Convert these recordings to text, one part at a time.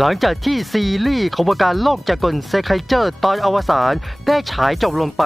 หลังจากที่ซีรีส์ขบวนการโลกจากกลเซคเจอร์ตอนอวสานได้ฉายจบลงไป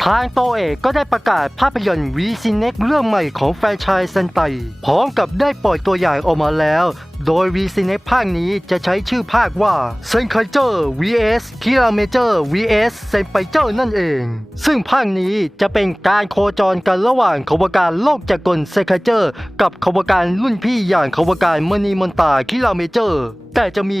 ทางโตเอกก็ได้ประกาศภาพยนตร์วีซีเน็กเรื่องใหม่ของแฟรนไชส์เซนไตพร้อมกับได้ปล่อยตัวอย่างออกมาแล้ว โดยวีซีเน็กภาคนี้จะใช้ชื่อภาคว่าเซนไคเจอร์ vs คิราเมเจอร์ vs เซนไเจอร์นั่นเอง ซึ่งภาคนี้จะเป็นการโคจรกันระหว่างขบวนการโลกจากกลเซนคเจอร์กับขบวนการรุ่นพี่อย่างขบวนการมณีมนตาคิราเมเจอร์แต่จะมี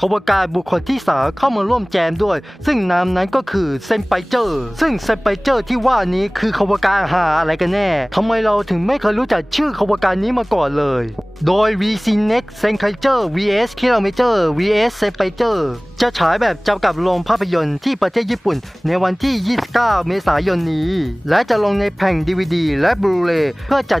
ขบวนการบุคคลที่สามเข้ามาร่วมแจมด้วย ซึ่งนามนั้นก็คือเซนไปเจอร์ซึ่งเซนไปเจอร์ที่ว่านี้คือขบวนการหาอะไรกันแน่ ทำไมเราถึงไม่เคยรู้จักชื่อขบวนการนี้มาก่อนเลย โดย VC Next s e n k a i j e r vs Kilometer vs s e n p a g e r จะฉายแบบจำกับโรงภาพยนตร์ที่ประเทศญี่ปุ่นในวันที่ 29 เมษายนนี้ และจะลงในแผ่น DVD และ Blu-ray เพื่อจัด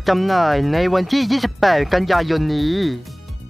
จำหน่ายในวันที่ 28 กันยายนนี้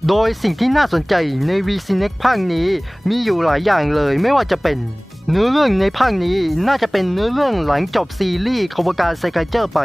โดยสิ่งที่น่าสนใจใน v c n e x ภาคนี้มีอยู่หลายอย่างเลยไม่ว่าจะเป็น เนื้อเรื่องในภาคนี้น่าจะเป็นเนื้อเรื่องหลังจบซีรีส์ขบการไซไคเจอร์ไป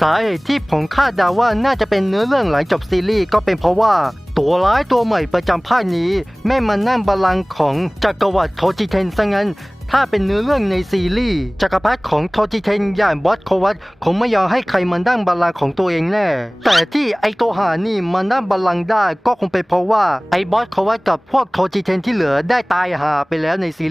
สาเหตุที่ผมคาดเดาว่าน่าจะเป็นเนื้อเรื่องหลังจบซีรีส์ก็เป็นเพราะว่า ตัวร้ายตัวใหม่ประจำภาคนี้ แม่มันนั่งบาลังของจักรวรรดิโทจิเทนซะงั้น ถ้าเป็นเนื้อเรื่องในซีรีส์จักรพรรดิของโทจิเทนอย่างบอสโควัตคงไม่ยอมให้ใครมานั่งบัลลังก์ของตัวเองแน่ แต่ที่ไอตัวหานี่มานั่งบัลลังก์ได้ก็คงเป็นเพราะว่าไอบอสโควัตกับพวกโทจิเทนที่เหลือได้ตายหาไปแล้วในซี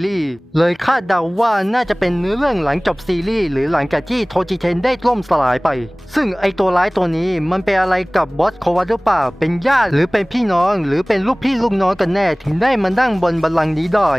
รีส์เลยคาดเดาว่าน่าจะเป็นเนื้อเรื่องหลังจบซีรีส์หรือหลังจากที่โทจิเทนได้ล่มสลายไป ซึ่งไอตัวร้ายตัวนี้มันเป็นอะไรกับบอสโควัตหรือเปล่า เป็นญาติหรือเป็นพี่น้อง หรือเป็นลูกพี่ลูกน้องกันแน่ถึงได้มานั่งบนบัลลังก์นี้ได้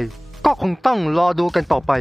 ก็คงต้องรอดูกันต่อไป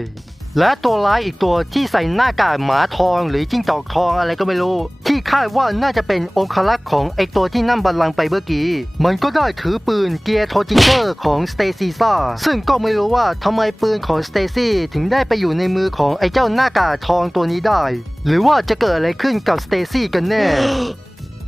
และตัวร้ายอีกตัวที่ใส่หน้ากากหมาทองหรือจิ้งจอกทองอะไรก็ไม่รู้ ที่คาดว่าน่าจะเป็นองคลักษ์ของไอตัวที่นั่งบัลลังก์ไปเมื่อกี้ มันก็ได้ถือปืนเกียร์โทจิเกอร์ของสเตซี่ซ่าซึ่งก็ไม่รู้ว่าทำไมปืนของสเตซี่ถึงได้ไปอยู่ในมือของไอเจ้าหน้ากากทองตัวนี้ได้ หรือว่าจะเกิดอะไรขึ้นกับสเตซี่กันแน่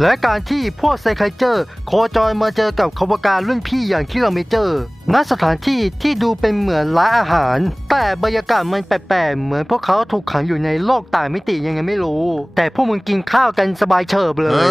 และการที่พวกไซไคเจอร์โคจรมาเจอกับขบวนการรุ่นพี่อย่างคิโลเมเจอร์ณสถานที่ที่ดูเป็นเหมือนร้านอาหาร แต่บรรยากาศมันแปลกๆเหมือนพวกเขาถูกขังอยู่ในโลกต่างมิติยังไงไม่รู้ แต่พวกมึงกินข้าวกันสบายเฉิบเลย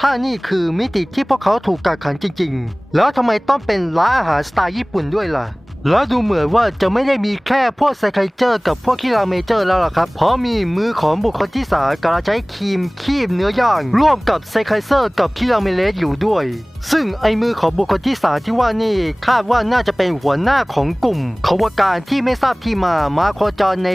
ถ้านี่คือมิติที่พวกเขาถูกกักขังจริงๆ แล้วทำไมต้องเป็นร้านอาหารสไตล์ญี่ปุ่นด้วยล่ะ แล้วดูเหมือนว่าจะไม่ได้มีแค่พวกไซไคเจอร์กับพวกคิราเมเจอร์แล้วล่ะครับ เพราะมีมือของบุคคลที่สามกำลังใช้ครีมคีบเนื้อย่าง ร่วมกับไซไคเซอร์กับคิราเมเลสอยู่ด้วยซึ่งไอ้มือของบุคคลที่สามที่ว่านี่คาดว่าน่าจะเป็นหัวหน้าของกลุ่ม ขบวนการที่ไม่ทราบที่มามาโคจรใน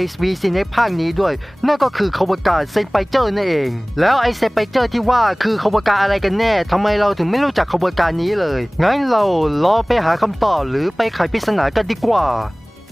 วีซีในภาคนี้ด้วย นั่นก็คือขบวนการเซนไปเจอร์นั่นเอง แล้วไอ้เซนไปเจอร์ที่ว่าคือขบวนการอะไรกันแน่ทำไมเราถึงไม่รู้จักขบวนการนี้เลย งั้นเรารอไปหาคำตอบหรือไปไขปริศนากันดีกว่า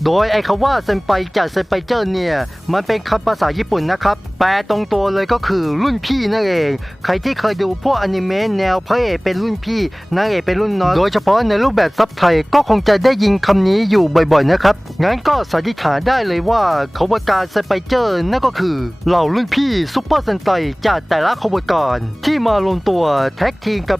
โดยไอ้คำว่าเซนไปจากเซนไปเจอร์เนี่ยมันเป็นคำภาษาญี่ปุ่นนะครับ แปลตรงตัวเลยก็คือรุ่นพี่นั่นเอง ใครที่เคยดูพวกอนิเมะแนวพระเอกเป็นรุ่นพี่นางเอกเป็นรุ่นน้องโดยเฉพาะในรูปแบบซับไทยก็คงจะได้ยินคำนี้อยู่บ่อยๆนะครับ งั้นก็สันนิษฐานได้เลยว่าขบวนการเซนไปเจอร์นั่นก็คือเหล่ารุ่นพี่ซุปเปอร์เซนไตจากแต่ละขบวนการที่มารวมตัวแท็กทีมกัน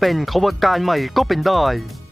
เป็นขบวนการใหม่ก็เป็นได้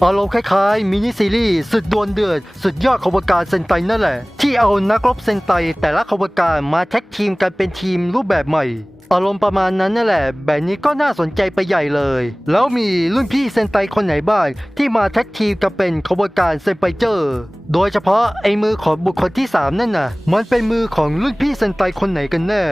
อารมณ์คล้ายๆ มินิซีรีส์สุดดวลเดือด สุดยอดขบวนการเซนไตนั่นแหละ ที่เอานักรบเซนไตแต่ละขบวนการมาแท็กทีมกันเป็นทีมรูปแบบใหม่ อารมณ์ประมาณนั้นนั่นแหละ แบบนี้ก็น่าสนใจไปใหญ่เลย แล้วมีรุ่นพี่เซนไตคนไหนบ้างที่มาแท็กทีมกันเป็นขบวนการเซนไปเจอร์โดยเฉพาะไอ้มือของบุคคลที่ 3 นั่นน่ะ มันเป็นมือของรุ่นพี่เซนไตคนไหนกันแน่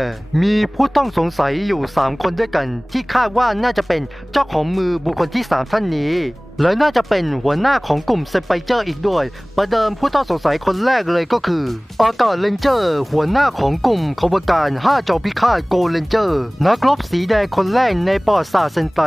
มีผู้ต้องสงสัยอยู่ 3 คนด้วยกัน ที่คาดว่าน่าจะเป็นเจ้าของมือบุคคลที่ 3 ท่านนี้ และน่าจะเป็นหัวหน้าของกลุ่มเซปไปเจอร์อีกด้วย ประเดิมผู้ต้องสงสัยคนแรกเลยก็คือ อากาศเลนเจอร์ หัวหน้าของกลุ่มขบวนการ 5 จอพิฆาตโกเลนเจอร์ นักรบสีแดงคนแรกในประวัติศาเซนไต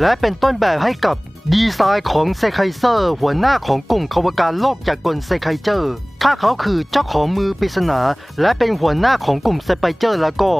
และเป็นต้นแบบให้กับดีไซน์ของเซไคเซอร์ หัวหน้าของกลุ่มขบวนการโลกจากกลเซไคเจอร์ถ้าเขาคือเจ้าของมือปริศนา และเป็นหัวหน้าของกลุ่มเซไปเจอร์แล้วก็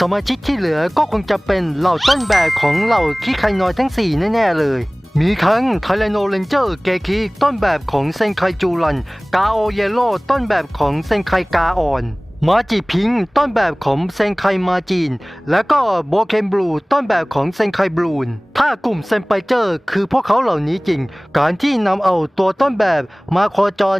สมาชิกที่เหลือก็คงจะเป็นเหล่าต้นแบบของเหล่าที่ไครน้อยทั้ง 4 แน่ ๆ เลย มีทั้งไทเลโนเรนเจอร์เกคิต้นแบบของเซนไคจูรัน กาโอเยโลต้นแบบของเซนไคกาออนมาจิพิงต้นแบบของเซนไคมาจีน และก็โบเคนบลูต้นแบบของเซนไคบลูน ถ้ากลุ่มเซนไปเจอร์คือพวกเขาเหล่านี้จริง การที่นำเอาตัวต้นแบบมาโคจร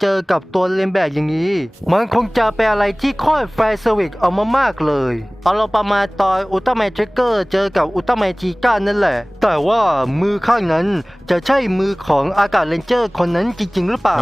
เจอกับตัวเลียนแบบอย่างนี้ มันคงจะเป็นอะไรที่ค่อยแฟร์สวิกเอามามากเลยเอาเราประมาณตอนอุลตร้าแมนทริกเกอร์เจอกับอุลตร้าแมนทีก้านั่นแหละ แต่ว่ามือข้างนั้นจะใช่มือของอากาศเรนเจอร์คนนั้นจริง ๆ หรือเปล่า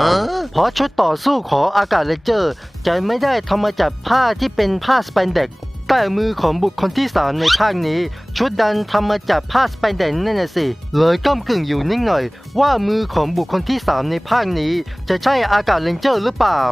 เพราะชุดต่อสู้ของอากาศเรนเจอร์จะไม่ได้ทำมาจากผ้าที่เป็นผ้าสแปนเด็ก แต่มือของบุคคลที่ 3 ในภาคนี้ ชุดดันทำมาจากผ้าสไปเด็กนั่นน่ะสิ เลยก้ากึ่งอยู่นิดหน่อย ว่ามือของบุคคลที่ 3 ในภาคนี้ จะใช่อากาศเลนเจอร์หรือเปล่า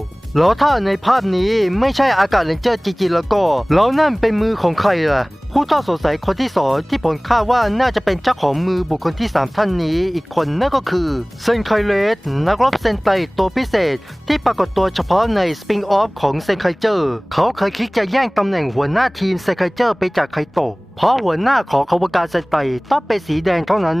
แล้วถ้าในภาพนี้ไม่ใช่อากาศเลนเจอร์จริงๆแล้วก็ แล้วนั่นเป็นมือของใครล่ะ ผู้ต้องสงสัยคนที่สองที่ผลคาดว่าน่าจะเป็นเจ้าของมือบุคคลที่ 3 ท่านนี้อีกคนนั่นก็คือเซนไคเรสนักรบเซนไตตัวพิเศษ ที่ปรากฏตัวเฉพาะในสปริงออฟของเซนไคเจอร์เขาเคยคิดจะแย่งตำแหน่งหัวหน้าทีมเซนไคเจอร์ไปจากไคโตะเพราะหัวหน้าของขบวนการเซนไตต้องเป็นสีแดงเท่านั้น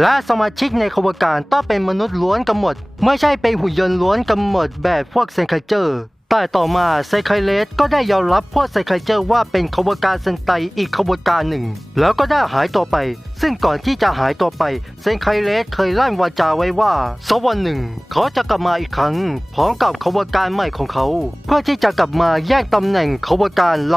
และสมาชิกในขบวนการต้องเป็นมนุษย์ล้วนกันหมด ไม่ใช่เป็นหุ่นยนต์ล้วนกันหมดแบบพวกเซนไคเจอร์ แต่ต่อมาไซไคเลสก็ได้ยอมรับพวกไซไคเจอร์ว่าเป็นขบวนการเซนไตอีกขบวนการหนึ่ง แล้วก็ได้หายตัวไป ซึ่งก่อนที่จะหายตัวไปเซนไคเลสเคยลั่นวาจาไว้ว่าสักวันหนึ่ง เขาจะกลับมาอีกครั้ง พร้อมกับขบวนการใหม่ของเขา เพื่อที่จะกลับมาแย่งตำแหน่งขบวนการล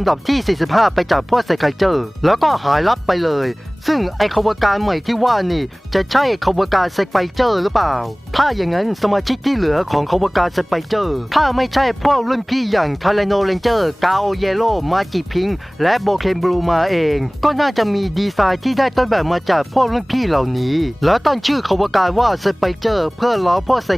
ำดับที่ 45 ไปจากพวกไซไคเจอร์ แล้วก็หายลับไปเลย ซึ่งไอขบวนการใหม่ที่ว่านี่ จะใช่ขบวนการสไปเจอร์หรือเปล่า ถ้าอย่างนั้นสมาชิกที่เหลือของขบวนการสไปเจอร์ ถ้าไม่ใช่พวกรุ่นพี่อย่างทาเลโนเรนเจอร์ กาโอเยโ o มาจิพิง และโบเคนบลูมาเอง ก็น่าจะมีดีไซน์ที่ได้ต้นแบบมาจากพวกรุ่นพี่เหล่านี้ แล้วตั้งชื่อขบวนการว่าสไปเจอร์ เพื่อล้อพวกไซ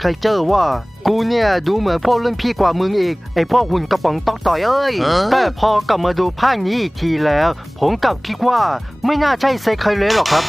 ไคเจอร์ว่ากูเนี่ยดูเหมือนพวกรุ่นพี่กว่ามึงอีกไอพวกหุ่นกระป๋องตอกต่อยเอ้ย แต่พอกลับมาดูภาคนี้อีกทีแล้ว ผมกลับคิดว่าไม่น่าใช่ไซไคเลสหรอกครับ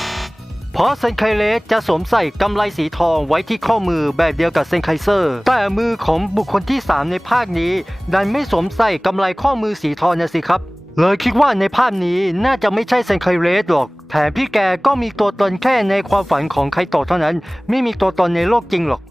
เพราะเซนไคเลสจะสวมใส่กำไลสีทองไว้ที่ข้อมือแบบเดียวกับเซนไคเซอร์ แต่มือของบุคคลที่ 3 ในภาคนี้ ดันไม่สวมใส่กำไลข้อมือสีทองนะสิครับเลยคิดว่าในภาพนี้น่าจะไม่ใช่เซนไคเลสหรอก แถมพี่แกก็มีตัวตนแค่ในความฝันของไคโตะเท่านั้น ไม่มีตัวตนในโลกจริงหรอก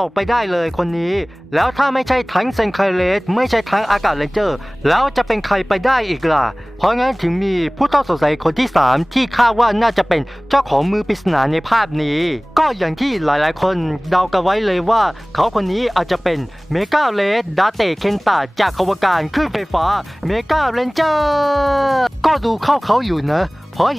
ตกไปได้เลยคนนี้ แล้วถ้าไม่ใช่ทั้งเซนไคเลสไม่ใช่ทั้งอากาศเรนเจอร์ แล้วจะเป็นใครไปได้อีกล่ะ เพราะงั้นถึงมีผู้ต้องสงสัยคนที่ 3 ที่คาดว่าน่าจะเป็นเจ้าของมือปริศนาในภาพนี้ ก็อย่างที่หลายๆ คนเดากันไว้เลยว่า เขาคนนี้อาจจะเป็นเมกาเลสดาเตเคนตาจากขบวนการขึ้นไฟฟ้าเมกาเรนเจอร์ก็ดูเข้าเขาอยู่นะ เพราะเ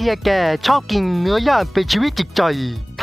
ฮียแกชอบกินเนื้อย่างเป็นชีวิตจิตใจ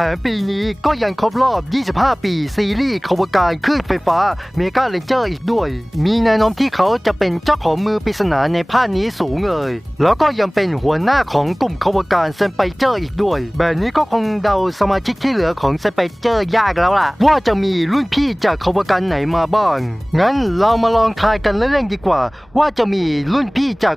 แถมปีนี้ก็ยังครบรอบ 25 ปี ซีรีส์ขบวนการคลื่นไฟฟ้าเมกาเ n นเจอร์อีกด้วย มีแนวโน้มที่เขาจะเป็นเจ้าของมือปริศนาในภาคนี้สูงเลย แล้วก็ยังเป็นหัวหน้าของกลุ่มขบวนการเซนไปเจอร์อีกด้วย แบบนี้ก็คงเดาสมาชิกที่เหลือของเซนไปเจอร์ยากแล้วล่ะ ว่าจะมีรุ่นพี่จากขบวนการไหนมาบ้าง งั้นเรามาลองทายกันเล่นๆดีกว่า ว่าจะมีรุ่นพี่จาก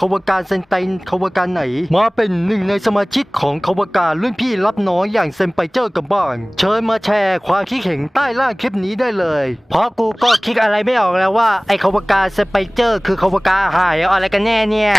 ขบวนการเซนไตขบวนการไหน มาเป็นหนึ่งในสมาชิกของขบวนการรุ่นพี่รับน้องอย่างเซนไปเจอร์กันบ้างเชิญมาแชร์ความคิดเห็นใต้ล่างคลิปนี้ได้เลย เพราะกูก็คิดอะไรไม่ออกแล้วว่า ไอ้ขบวนการเซนไปเจอร์ คือขบวนกาหายอะไรกันแน่เนี่ย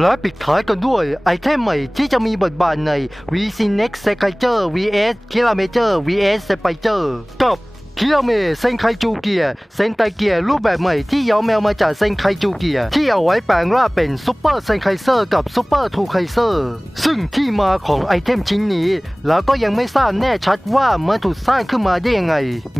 และปิดท้ายกันด้วยไอเทมใหม่ที่จะมีบทบาทใน VC Next s e k a i j e r vs k i l a m a j e r vs s p i c e r กับ คิราเมเซนไคจูเกียเซนไตเกียรูปแบบใหม่ที่ย้อมแมวมาจากเซนไคจูเกียที่เอาไว้แปลงร่างเป็นซูเปอร์เซนไคเซอร์กับซูเปอร์ทูไคเซอร์ซึ่งที่มาของไอเทมชิ้นนี้ แล้วก็ยังไม่ทราบแน่ชัดว่ามันถูกสร้างขึ้นมาได้ยังไง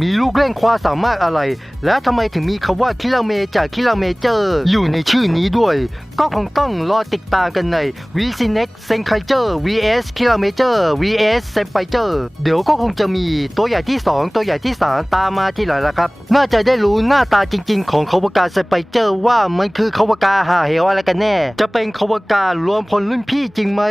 มีลูกเล่นความสามารถอะไร และทำไมถึงมีคำว่าคิราเมจากคิราเมเจอร์อยู่ในชื่อนี้ด้วย ก็คงต้องรอติดตามกันใน v c n e x s e n k a i j e r vs k i l a m a j e r vs s e n p a i j e r เดี๋ยวก็คงจะมีตัวใหญ่ที่ 2 ตัวใหญ่ที่ 3ตามมาที่หลังละครับ น่าจะได้รู้หน้าตาจริง ๆ ของขบวนการเซนไปเจอร์ว่ามันคือขบวนการหาเหวอะไรกันแน่ จะเป็นขบวนการรวมพลรุ่นพี่จริงไหม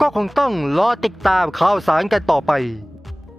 ก็คงต้องรอติดตามข่าวสารกันต่อไป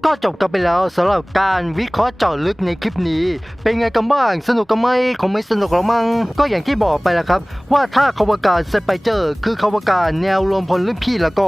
ก็จบกันไปแล้วสำหรับการวิเคราะห์เจาะลึกในคลิปนี้ เป็นไงกันบ้าง สนุกกันไหมคงไม่สนุกหรอกมั้งก็อย่างที่บอกไปแล้วครับ ว่าถ้าขบวนการสไปเจอร์ คือขบวนการแนวรวมพลรุ่นพี่แล้วก็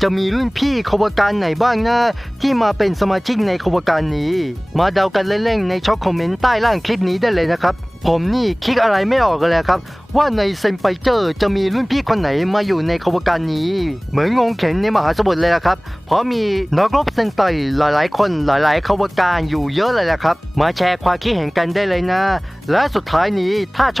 จะมีรุ่นพี่ขบวนการไหนบ้างนะที่มาเป็นสมาชิกในขบวนการนี้ มาเดากันเล่นๆในช่องคอมเมนต์ใต้ล่างคลิปนี้ได้เลยนะครับ ผมนี่คิดอะไรไม่ออกกันเลยครับ ว่าในเซนไปเจอร์จะมีรุ่นพี่คนไหนมาอยู่ในขบวนการนี้ เหมือนงงเข็นในมหาสมุทรเลยละครับ เพราะมีนักรบเซนไตหลายๆ คนหลายๆขบวนการอยู่เยอะเลยละครับ มาแชร์ความคิดเห็นกันได้เลยนะ และสุดท้ายนี้ถ้าช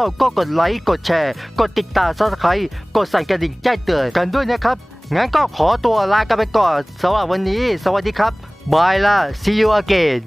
อบก็กดไลค์กดแชร์ กดติดตามซับสไครต์กดสั่นกระดิ่งแจ้งเตือนกันด้วยนะครับ งั้นก็ขอตัวลากันไปก่อนสำหรับวันนี้ สวัสดีครับบายล่ะ see you again